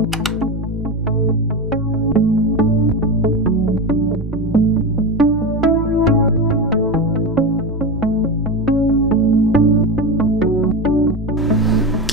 Uh,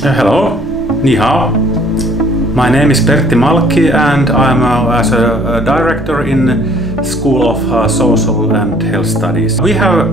hello, ni hao. My name is Pertti Malki and I'm uh, as a, a, director in School of uh, Social and Health Studies. We have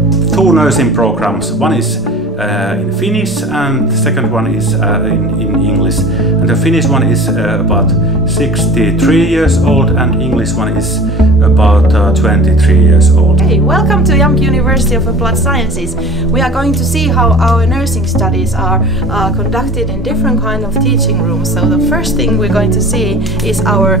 two nursing programs. One is in Finnish and the second one is uh, in, in English. And the Finnish one is uh, about 63 years old and English one is about uh, 23 years old. Hey, welcome to JAMK University of Applied Sciences. We are going to see how our nursing studies are uh, conducted in different kind of teaching rooms. So the first thing we're going to see is our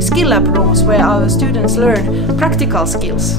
skill lab rooms where our students learn practical skills.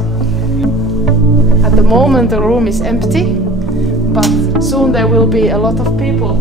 At the moment the room is empty, but soon there will be a lot of people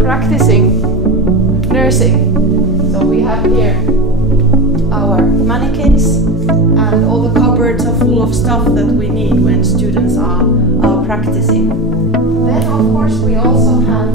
practicing nursing. So we have here our mannequins and all the cupboards are full of stuff that we need when students are, are practicing. Then of course we also have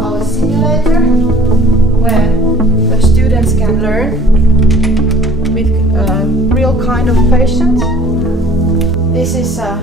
our simulator where the students can learn with a real kind of patients. This is a,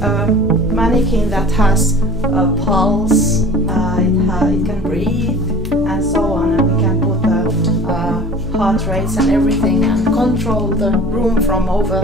a mannequin that has a pulse, uh, it, ha it can breathe and so on and we can put the uh, heart rates and everything and control the room from over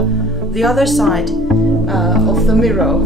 the other side uh, of the mirror.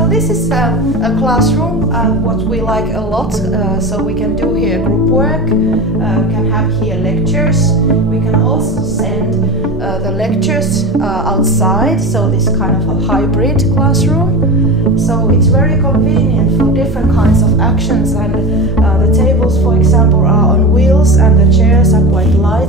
So this is uh, a classroom, uh, what we like a lot, uh, so we can do here group work, uh, can have here lectures, we can also send uh, the lectures outside, so this kind of a hybrid classroom. So it's very convenient for different kinds of actions and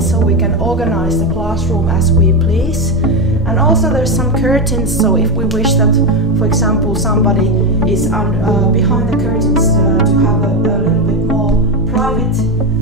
so we can organize the classroom as we please. And also there's some curtains, so if we wish that, for example, somebody is uh, behind the curtains uh, to have a, a, little bit more private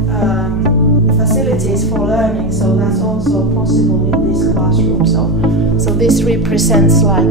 um, facilities for learning, so that's also possible in this classroom. So, so this represents like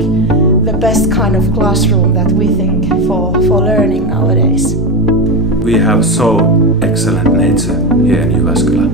the best kind of classroom that we think for, for learning nowadays. We have so excellent nature here in Jyväskylä.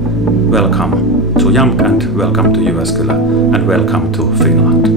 Welcome to JAMK and welcome to Jyväskylä and welcome to Finland.